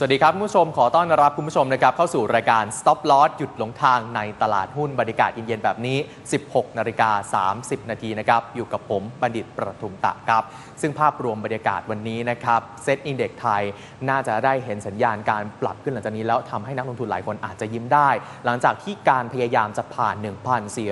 สวัสดีครับคุณผู้ชมขอต้อนรับคุณผู้ชมนะครับเข้าสู่รายการ Stop Loss หยุดหลงทางในตลาดหุ้นบรรยากาศเย็นๆแบบนี้ 16 นาฬิกา 30 นาทีนะครับอยู่กับผมบัณฑิตประทุมตะครับ ซึ่งภาพรวมบรรยากาศวันนี้นะครับเซตอินเด็กไทย น่าจะได้เห็นสัญญาณการปรับขึ้นหลังจากนี้แล้วทำให้นักลงทุนหลายคนอาจจะยิ้มได้ หลังจากที่การพยายามจะผ่าน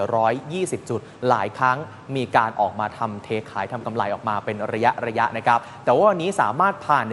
1,420 จุดหลายครั้ง มีการออกมาทำเทขายทำกำไรออกมาเป็นระยะระยะนะครับแต่ว่าวันนี้สามารถผ่าน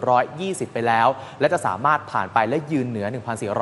1,420 ไปแล้วและจะสามารถผ่านไปและยืนเหนือ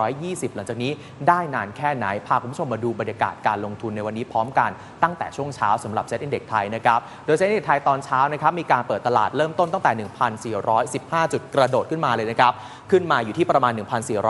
1,420 หลังจากนี้ได้นานแค่ไหน พาคุณผู้ชมมาดูบรรยากาศการลงทุนในวันนี้พร้อมกันตั้งแต่ช่วงเช้าสำหรับเซ็ตอินเด็กไทยนะครับ โดยเซ็ตอินเด็กไทยตอนเช้านะครับมีการเปิดตลาดเริ่มต้นตั้งแต่ 1,415 จุดกระโดดขึ้นมาเลยนะครับ ขึ้นมาอยู่ที่ประมาณ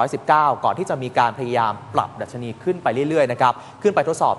1,419 ก่อนที่จะมีการพยายามปรับดัชนีขึ้นไปเรื่อยๆนะครับ ขึ้นไปทดสอบ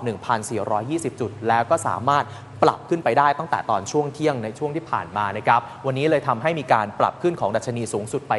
1,420 จุด แล้วก็สามารถปรับขึ้นไปได้ตั้งแต่ตอนช่วงเที่ยงในช่วงที่ผ่านมานะครับวันนี้เลยทำให้มีการปรับขึ้นของดัชนีสูงสุดไป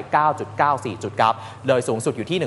9.94 จุดครับโดยสูงสุดอยู่ที่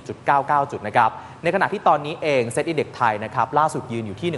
1,424.99 จุดนะครับในขณะที่ตอนนี้เองเซ็ตอินเด็กไทยนะครับล่าสุดยืนอยู่ที่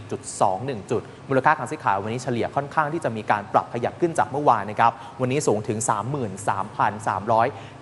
1,424.21 จุด มูลค่าการซื้อขายวันนี้เฉลี่ยค่อนข้างที่จะมีการปรับขยับขึ้นจากเมื่อวานนะครับวันนี้สูงถึง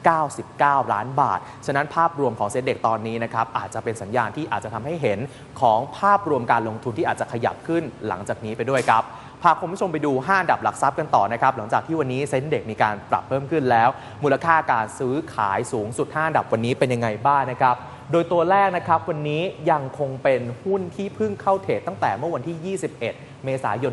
33,399 ล้านบาท ฉะนั้นภาพรวมของเซ็ตเด็กตอนนี้นะครับอาจจะเป็นสัญญาณที่อาจจะทำให้เห็นของภาพรวมการลงทุนที่อาจจะขยับขึ้นหลังจากนี้ไปด้วยครับพาคุณผู้ชมไปดู 5 อันดับหลักทรัพย์กันต่อนะครับ หลังจากที่วันนี้เซ็นเด็กมีการปรับเพิ่มขึ้นแล้ว มูลค่าการซื้อขายสูงสุด 5 อันดับวันนี้เป็นยังไงบ้างนะครับ โดยตัวแรกนะครับวันนี้ยังคงเป็นหุ้นที่เพิ่งเข้าเทรดตั้งแต่เมื่อวันที่ 21 เมษายน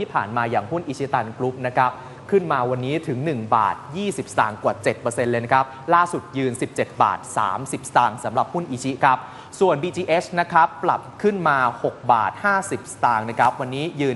ที่ผ่านมาอย่างหุ้นอิชิตันกรุ๊ปนะครับขึ้นมาวันนี้ถึง 1 บาท 20 สตางค์กว่า 7%เลยนะครับ ล่าสุดยืน 17 บาท 30 สตางค์สำหรับหุ้นอิชิครับ ส่วน BGH นะครับ ปรับขึ้นมา 6 บาท 50 สตางค์นะครับ วันนี้ยืน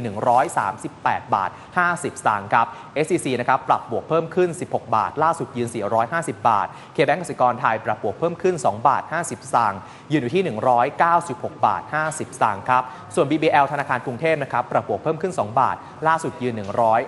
138 บาท 50 สตางค์ครับ SCC นะครับ ปรับบวกเพิ่มขึ้น 16 บาท ล่าสุดยืน 450 บาท KBank กสิกรไทย ปรับบวกเพิ่มขึ้น 2 บาท 50 สตางค์ ยืนอยู่ที่ 196 บาท 50 สตางค์ครับ ส่วน BBL ธนาคารกรุงเทพนะครับ ปรับบวกเพิ่มขึ้น 2 บาท ล่าสุดยืน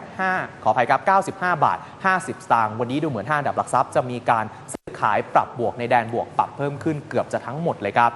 105 ขออภัยครับ 95 บาท 50 สตางค์ วันนี้ดูเหมือนห้าอันดับหลักทรัพย์จะมีการซื้อขายปรับบวกในแดนบวกปรับเพิ่มขึ้นเกือบจะทั้งหมดเลยครับ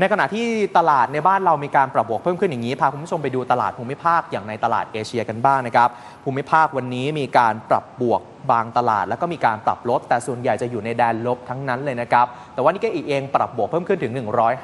ในขณะที่ตลาดในบ้านเรามีการปรับบวกเพิ่มขึ้นอย่างนี้ พาคุณผู้ชมไปดูตลาดภูมิภาคอย่างในตลาดเอเชียกันบ้างนะครับ ภูมิภาควันนี้มีการปรับบวกบางตลาด แล้วก็มีการปรับลด แต่ส่วนใหญ่จะอยู่ในแดนลบทั้งนั้นเลยนะครับ แต่ว่านิกเกอีเองปรับบวกเพิ่มขึ้นถึง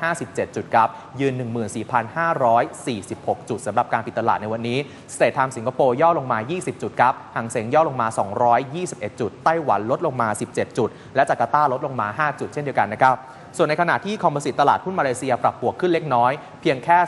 157 จุดครับ ยืน 14,546 จุดสำหรับการปิดตลาดในวันนี้สเตทไทม์สิงคโปร์ย่อลงมา 20 จุดครับหางเสงย่อลงมา 221 จุด ไต้หวันลดลงมา 17 จุด และจาการ์ตาลดลงมา 5 จุดเช่นเดียวกันนะครับ ส่วนในขณะที่คอมโพสิตตลาดหุ้นมาเลเซียปรับบวกขึ้นเล็กน้อย เพียงแค่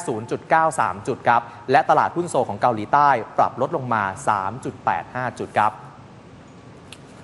0.93 จุดครับ และตลาดหุ้นโซลของเกาหลีใต้ปรับลดลงมา 3.85 จุดครับ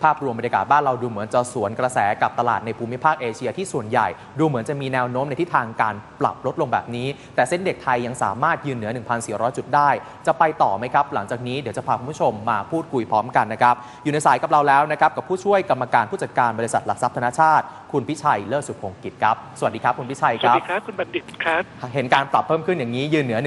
ภาพรวมบรรยากาศบ้านเราดูเหมือนจะสวนกระแสกับตลาดในภูมิภาคเอเชียที่ส่วนใหญ่ ดูเหมือนจะมีแนวโน้มในทิศทางการปรับลดลงแบบนี้ แต่เส้นเด็กไทยยังสามารถยืนเหนือ 1,400 จุดได้ จะไปต่อไหมครับ หลังจากนี้เดี๋ยวจะพาคุณผู้ชมมาพูดคุยพร้อมกันนะครับ อยู่ในสายกับเราแล้วนะครับกับผู้ช่วยกรรมการผู้จัดการบริษัทหลักทรัพย์ธนาชาติ คุณพิชัยเลิศสุพงศ์กิจครับสวัสดีครับคุณพิชัยสควัสรับดีครับคุณบัณฑิตครับเห็นการปรับเพิ่มขึ้นอย่างนี้ยืนเหนือ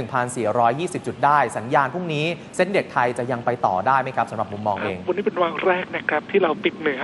1,420 จุดได้ สัญญาณพรุ่งนี้เส้นเด็กไทยจะยังไปต่อได้ไหมครับสำหรับมุมมองเองวันนี้เป็นวันแรกนะครับที่เราปิดเหนือ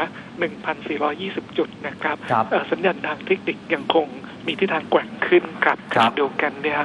1,420 จุดนะครับครับเอ่อสัญญาณทางเทคนิคยังคงมีทิศทางแกว่งขึ้นครับครับขณะเดียวกันเนี่ย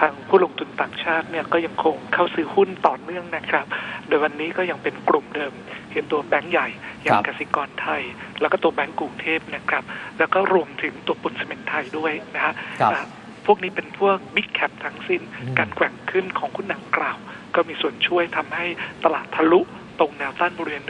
ทางผู้ลงทุนต่างชาติเนี่ยก็ยังคงเข้าซื้อหุ้นต่อเนื่องนะครับ โดยวันนี้ก็ยังเป็นกลุ่มเดิม เห็นตัวแบงก์ใหญ่อย่างกสิกรไทย แล้วก็ตัวแบงก์กรุงเทพนะครับ แล้วก็รวมถึงตัวปุนซีเมนต์ไทยด้วยนะฮะครับอ่าพวกนี้เป็นพวกบิ๊กแคปทั้งสิ้นอืมการแกว่งขึ้นของหุ้นดังกล่าว ก็มีส่วนช่วยทำให้ตลาดทะลุ ตรงแนวต้านบริเวณ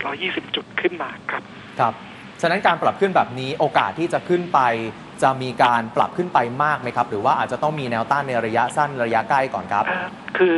1,420 จุดขึ้นมาครับ ครับ ฉะนั้นการปรับขึ้นแบบนี้โอกาสที่จะขึ้นไป จะมีการปรับขึ้นไปมากไหมครับ หรือว่าอาจจะต้องมีแนวต้านในระยะสั้นระยะใกล้ก่อนครับอ่าคือ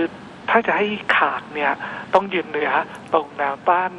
ถ้าจะให้ขาดเนี่ยต้องยืนเหนือตรงแนวต้าน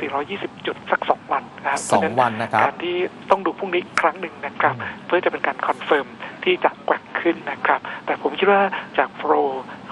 1,420 จุดสัก 2 วันนะครับสองวันนะครับการที่ต้องดูพรุ่งนี้อีกครั้งหนึ่งนะครับอืมเพื่อจะเป็นการคอนเฟิร์มที่จะแกว่งขึ้นนะครับ แต่ผมคิดว่าจากโฟล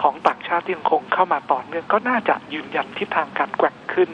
ของต่างชาติที่ยังคงเข้ามาต่อเนื่องก็น่าจะยืนยันทิศทางการแกว่งขึ้น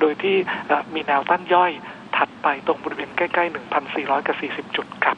โดยที่เอ่อมีแนวต้านย่อยถัดไปตรงบริเวณใกล้ๆ 1,400 กับ 40 จุดครับ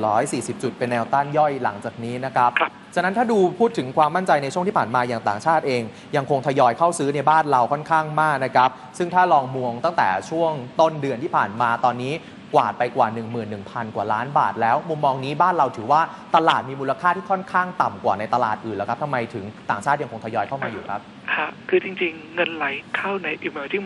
1,440 จุดเป็นแนวต้านย่อยหลังจากนี้นะครับครับฉะนั้นถ้าดูพูดถึงความมั่นใจในช่วงที่ผ่านมาอย่างต่างชาติเอง ยังคงทยอยเข้าซื้อในบ้านเราค่อนข้างมากนะครับ ซึ่งถ้าลองมองตั้งแต่ช่วงต้นเดือนที่ผ่านมาตอนนี้ก วาดไปกว่า 11,000 กว่าล้านบาทแล้ว มุมมองนี้บ้านเราถือว่าตลาดมีมูลค่าที่ค่อนข้างต่ำกว่าในตลาดอื่นแล้วครับทำไมถึงต่างชาติยังคงทยอยเข้ามาอยู่ครับฮะคือจริงๆ เงินไหลเข้าใน emerging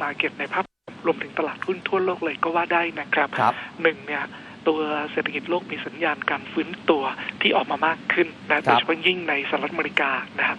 market ในภาพรวมรวมถึงตลาดหุ้นทั่วโลกเลยก็ว่าได้นะครับครับหนึ่งเนี่ยตัวเศรษฐกิจโลกมีสัญญาณการฟื้นตัวที่ออกมามากขึ้นนะโดยเฉพาะยิ่งในสหรัฐอเมริกานะฮะ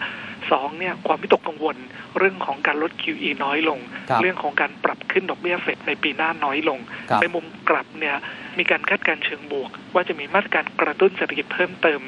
สองเนี่ยความวิตกกังวลเรื่องของการลด QE น้อยลงครับเรื่องของการปรับขึ้นดอกเบี้ยเฟดในปีหน้าน้อยลงครับในมุมกลับเนี่ยมีการคาดการณ์เชิงบวก ว่าจะมีมาตรการกระตุ้นเศรษฐกิจเพิ่มเติม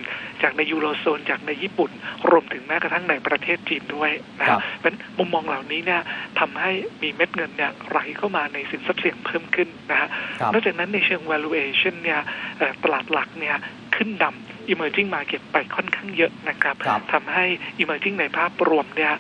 จากในยูโรโซนจากในญี่ปุ่น รวมถึงแม้กระทั่งในประเทศจีนด้วยนะคครัรับบเป็นมุมมองเหล่านี้เนี่ยทำให้มีเม็ดเงินเนี่ยไหลเข้ามาในสินทรัพย์เสี่ยงเพิ่มขึ้นนะฮะครับนอกจากนั้นในเชิง valuation เนี่ยเอ่อตลาดหลักเนี่ยขึ้นดำ emerging market ไปค่อนข้างเยอะนะครับครับทำให้ emerging ในภาพรวมเนี่ย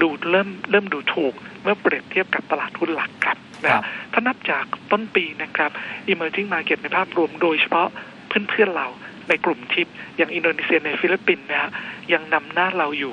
ดูเริ่มเริ่มดูถูกเมื่อเปรียบเทียบกับตลาดหุ้นหลักครับนะครัฮะบถ้านับจากต้นปีนะครับ emerging market ในภาพรวมโดยเฉพาะเพื่อนๆเราในกลุ่มชิปอย่างอินโดนีเซียในฟิลิปปินส์นะฮะยังนำหน้าเราอยู่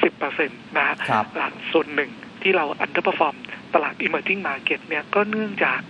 5-10%นะฮะครับอ่าส่วนหนึ่งที่เรา underperform ตลาด emerging market เนี่ยก็เนื่องจาก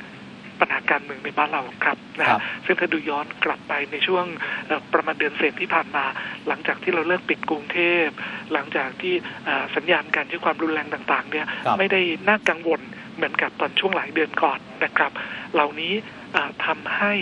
ปัญหาการเมืองในบ้านเราครับนะครัฮะบซึ่งถ้าดูย้อนกลับไปในช่วงเอ่อประมาณเดือนเศษที่ผ่านมา หลังจากที่เราเลิกปิดกรุงเทพ หลังจากที่เอ่อสัญญาณการใช้ความรุนแรงต่าง ๆ เนี่ยครับไม่ได้น่ากังวลเหมือนกับตอนช่วงหลายเดือนก่อนนะครับ เหล่านี้เอ่อทำให้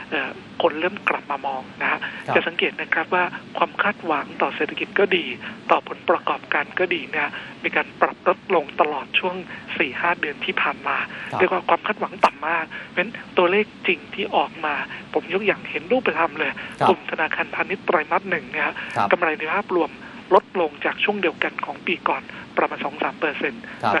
เอ่อคนเริ่มกลับมามองนะฮะครับจะสังเกตนะครับว่าความคาดหวังต่อเศรษฐกิจก็ดี ต่อผลประกอบการก็ดีเนี่ยมีการปรับลดลงตลอดช่วง 4-5 เดือนที่ผ่านมาครับเรียกว่าความคาดหวังต่ำมากเพราะฉะนั้นตัวเลขจริงที่ออกมา ผมยกอย่างเห็นรูปธรรมเลยครับกลุ่มธนาคารพาณิชย์ไตรมาสหนึ่งเนี่ยครับกำไรในภาพรวมลดลงจากช่วงเดียวกันของปีก่อนประมาณ 2-3เปอร์เซ็นต์ครับแต่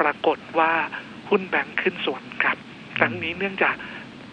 ปรากฏว่าหุ้นแบงค์ขึ้นส่วนครับ ทั้งนี้เนื่องจาก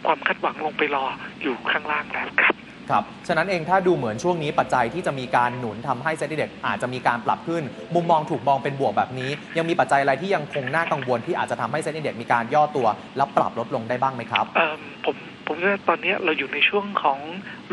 ความคาดหวังลงไปรออยู่ข้างล่างแล้วครับครับ ฉะนั้นเองถ้าดูเหมือนช่วงนี้ปัจจัยที่จะมีการหนุนทำให้เซ็นดีเด็กอาจจะมีการปรับขึ้น มุมมองถูกมองเป็นบวกแบบนี้ ยังมีปัจจัยอะไรที่ยังคงน่ากังวลที่อาจจะทำให้เซ็นดีเด็กมีการย่อตัว แล้วปรับลดลงได้บ้างไหมครับเอิ่มผม ผมว่าตอนนี้เราอยู่ในช่วงของ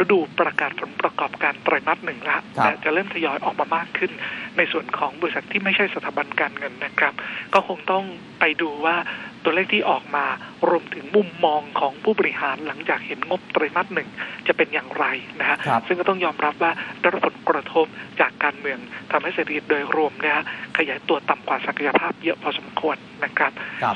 ฤดูประกาศผลประกอบการไตรมาสหนึ่งละครับแต่จะเริ่มทยอยออกมามากขึ้น ในส่วนของบริษัทที่ไม่ใช่สถาบันการเงินนะครับ ก็คงต้องไปดูว่าตัวเลขที่ออกมารวมถึงมุมมองของผู้บริหารหลังจากเห็นงบไตรมาสหนึ่งจะเป็นอย่างไรนะฮะครับซึ่งก็ต้องยอมรับว่าได้รับผลกระทบจากการเมืองทำให้เศรษฐกิจโดยรวมเนี่ยขยายตัวต่ำกว่าศักยภาพเยอะพอสมควรนะครับครับ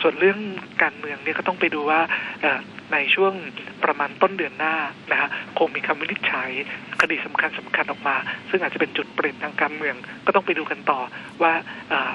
ส่วนเรื่องการเมืองเนี่ยก็ต้องไปดูว่าเอ่อ ในช่วงประมาณต้นเดือนหน้านะฮะคงมีคำวินิจฉัยคดีสำคัญสำคัญออกมา ซึ่งอาจจะเป็นจุดเปลี่ยนทางการเมือง ก็ต้องไปดูกันต่อว่าเอ่อ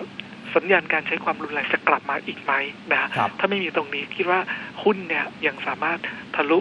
สัญญาณการใช้ความรุนแรงจะกลับมาอีกไหมนะฮะครับถ้าไม่มีตรงนี้คิดว่าหุ้นเนี่ยยังสามารถทะลุ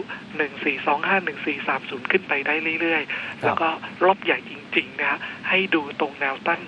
1425 1430 ขึ้นไปได้เรื่อยๆ แล้วก็รอบใหญ่จริงๆนะฮะให้ดูตรงแนวต้าน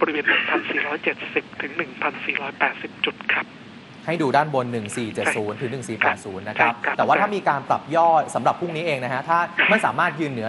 บริเวณ 1,470 ถึง 1,480 จุดครับ ให้ดูด้านบน 1470 ถึง 1480 นะครับใช่ครับ แต่ว่าถ้ามีการปรับย่อสำหรับพรุ่งนี้เองนะฮะ ถ้าไม่สามารถยืนเหนือ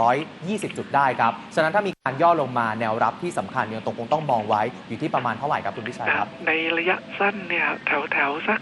1,420 จุดได้ครับ ฉะนั้นถ้ามีการย่อลงมาแนวรับที่สำคัญยังตรงคงต้องมองไว้อยู่ที่ประมาณเท่าไหร่ครับคุณพิชัยครับ ในระยะสั้นเนี่ยแถวแถวๆสัก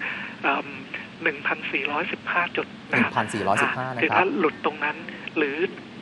หนึ่งพันสี่ร้อยสิบห้าจุดนะ1,415 นะคือครัถ้าบหลุดตรงนั้นหรือ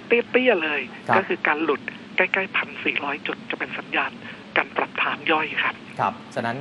เตี้ยๆเลยครับก็คือการหลุดใกล้ๆพันสี่ร้อยจุดจะเป็นสัญญาณ การปรับฐานย่อยครับครับ ฉะนั้น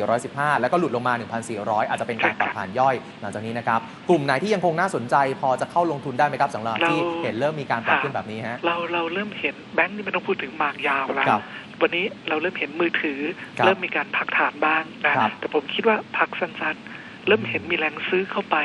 1,415 แล้วก็หลุดลงมา 1,400 อาจจะเป็นการปรับฐานย่อย หลังจากนี้นะครับ กลุ่มไหนที่ยังคงน่าสนใจ พอจะเข้าลงทุนได้ไหมครับสำหรับที่เราเห็นเริ่มมีการปรับขึ้นแบบนี้ฮะ เราเราเริ่มเห็นแบงค์นี่ไม่ต้องพูดถึงหมากยาวแล้วครับวันนี้เราเริ่มเห็นมือถือครับเริ่มมีการพักฐานบ้างนะครับแต่ผมคิดว่าพักสั้นๆ เริ่มเห็นมีแรงซื้อเข้าไป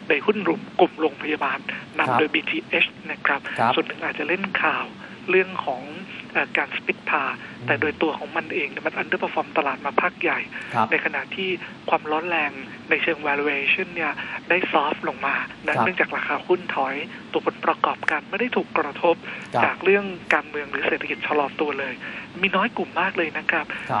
ในหุ้นรุมกลุ่มโรงพยาบาลครับนำโดย BTH นะครับครับ ส่วนหนึ่งอาจจะเล่นข่าวเรื่องของเออ การสปิดพา แต่โดยตัวของมันเองเนี่ยมันอันเดอร์ r พอร์มตลาดมาพักใหญ่ครับในขณะที่ความร้อนแรงในเชิง valuation เนี่ยได้ซอฟลงมานะครับเนื่องจากราคาหุ้นถอย ตัวผลประกอบการไม่ได้ถูกกระทบครับจากเรื่องการเมืองหรือเศรษฐกิจชะลอตัวเลย มีน้อยกลุ่มมากเลยนะครับครับ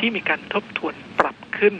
ที่มีการทบทวนปรับขึ้น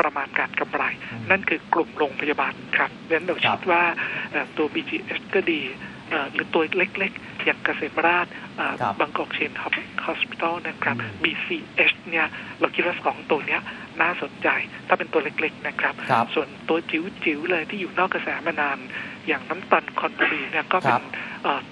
ประมาณการกำไรอืมนั่นคือกลุ่มโรงพยาบาลครับดังนั้นเราครับคิดว่าเอ่อตัว BGS ก็ดีเอ่อ หรือตัวเล็กๆ อย่างเกษมราชครับบางกอกเชนฮอสพิทอลนะครับอืม BCH เนี่ยเราคิดว่าสองตัวเนี้ยน่าสนใจถ้าเป็นตัวเล็กๆนะครับครับส่วนตัวจิ๋วๆเลยที่อยู่นอกกระแสมานาน อย่างน้ำตาลคอนบุรีเนี่ยก็เป็ครันบ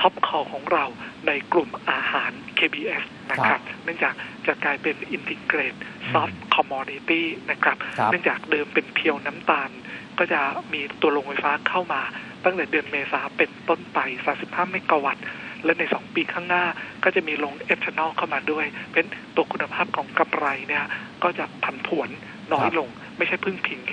ท็อปคอของเราในกลุ่มอาหาร KBS นะครับเนื่องจากจะกลายเป็น Integrate Soft Commodity นะครับครับ เนื่องจากเดิมเป็นเพียวน้ำตาล ก็จะมีตัวโรงไฟฟ้าเข้ามา ตั้งแต่เดือนเมษาเป็นต้นไป 35 เมกะวัตต์ และใน 2 ปีข้างหน้าก็จะมีลงเอทานอลเข้ามาด้วย เป็นตัวคุณภาพของกำไรเนี่ยก็จะผันผวนน้อยลง ไม่ใช่พึ่งพิงแ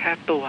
ค่ตัว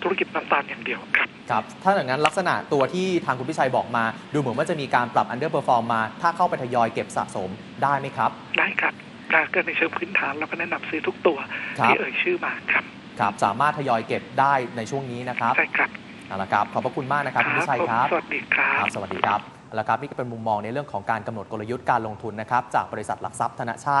ธุรกิจน้ำตาลอย่างเดียวครับครับ ถ้าอย่างนั้นลักษณะตัวที่ทางคุณพิชัยบอกมา ดูเหมือนว่าจะมีการปรับ underperform มา ถ้าเข้าไปทยอยเก็บสะสมได้ไหมครับ ได้ครับถ้าเกิดในเชิงพื้นฐานเราก็แนะนำซื้อทุกตัวครับที่เอ่ยชื่อมาครับครับ สามารถทยอยเก็บได้ในช่วงนี้นะครับใช่ครับ เอาละครับ ขอบพระคุณมากนะครับคุณพิชัยผมครับ สวัสดีครัครับบสวัสดีครับ เอาละครับนี่ก็เป็นมุมมองในเรื่องของการกำหนดกลยุทธ์การลงทุนนะครับจากบริษัทหลักทรัพย์ธนชา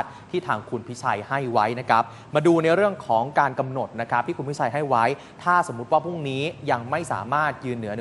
ติที่ทางคุณพิชัยให้ไว้นะครับ มาดูในเรื่องของการกำหนดนะครับที่คุณพิชัยให้ไว้ ถ้าสมมุติว่าพรุ่งนี้ยังไม่สามารถยืนเหนือ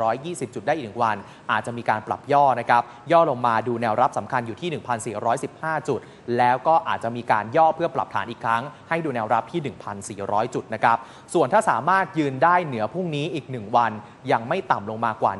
1,420 จุดได้อีกหนึ่งวัน อาจจะมีการปรับย่อนะครับย่อลงมาดูแนวรับสำคัญอยู่ที่ 1,415 จุด แล้วก็อาจจะมีการย่อเพื่อปรับฐานอีกครั้ง ให้ดูแนวรับที่ 1,400 จุดนะครับส่วนถ้าสามารถยืนได้เหนือพรุ่งนี้อีก 1 วัน ยังไม่ต่ำลงมากว่า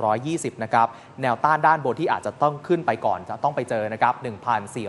1,420 นะครับแนวต้านด้านบนที่อาจจะต้องขึ้นไปก่อนจะต้องไปเจอนะครับ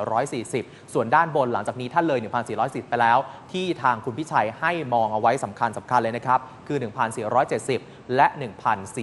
1,440 ส่วนด้านบนหลังจากนี้ถ้าเลย 1,440 ไปแล้ว ที่ทางคุณพิชัยให้มองเอาไว้สำคัญสำคัญเลยนะครับ คือ 1,470 และ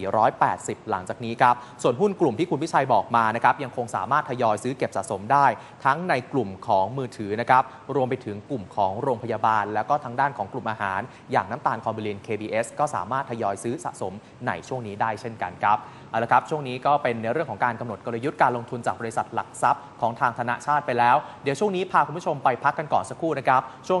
1,480 หลังจากนี้ครับส่วนหุ้นกลุ่มที่คุณพิชัยบอกมานะครับยังคงสามารถทยอยซื้อเก็บสะสมได้ ทั้งในกลุ่มของมือถือนะครับรวมไปถึงกลุ่มของโรงพยาบาล แล้วก็ทางด้านของกลุ่มอาหาร อย่างน้ำตาลคอมบิลิน KBS ก็สามารถทยอยซื้อสะสมในช่วงนี้ได้เช่นกันครับเอาละครับ ช่วงนี้ก็เป็นในเรื่องของการกำหนดกลยุทธ์การลงทุนจากบริษัทหลักทรัพย์ของทางธนาชาติไปแล้ว เดี๋ยวช่วงนี้พาคุณผู้ชมไปพักกันก่อนสักครู่นะครับ ช่วง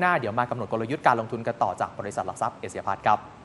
หน้าเดี๋ยวมากำหนดกลยุทธ์การลงทุนกันต่อจากบริษัทหลักทรัพย์เอเชียพาร์ทครับ